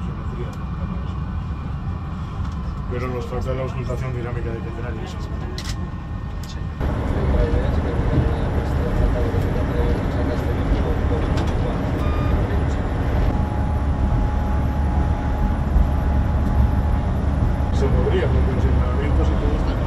pertenecería Pero nos falta la auscultación dinámica de catenarias. Sí. Se podría, porque los entrenamientos y todo está en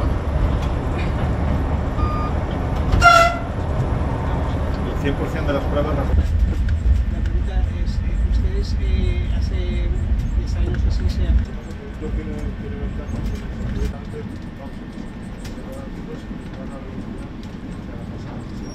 El 100% de las pruebas las... La pregunta es, ¿ustedes...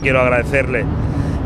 Quiero agradecerle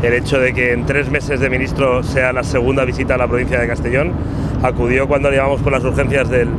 el hecho de que en tres meses de ministro sea la segunda visita a la provincia de Castellón. Acudió cuando le llevamos por las urgencias del,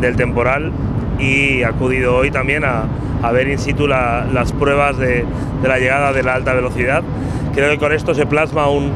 del temporal y ha acudido hoy también a, a ver in situ la- las pruebas de, de la llegada de la alta velocidad. Creo que con esto se plasma un-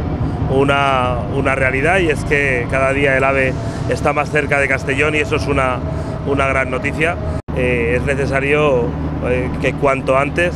una, una realidad y es que cada día el AVE está más cerca de Castellón y eso es una, una gran noticia. Eh, es necesario eh, que cuanto antes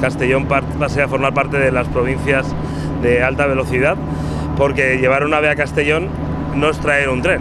Castellón pase a formar parte de las provincias de alta velocidad, porque llevar un ave a Castellón no es traer un tren.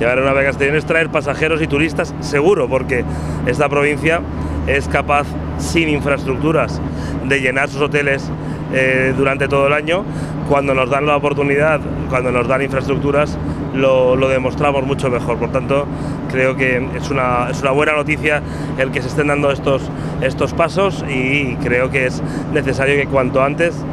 Llevar un ave a Castellón es traer pasajeros y turistas seguro, porque esta provincia es capaz, sin infraestructuras, de llenar sus hoteles eh, durante todo el año. Cuando nos dan la oportunidad, cuando nos dan infraestructuras, lo, demostramos mucho mejor. Por tanto, creo que es una, es una buena noticia el que se estén dando estos, estos pasos y creo que es necesario que cuanto antes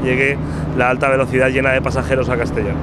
llegue la alta velocidad llena de pasajeros a Castellón.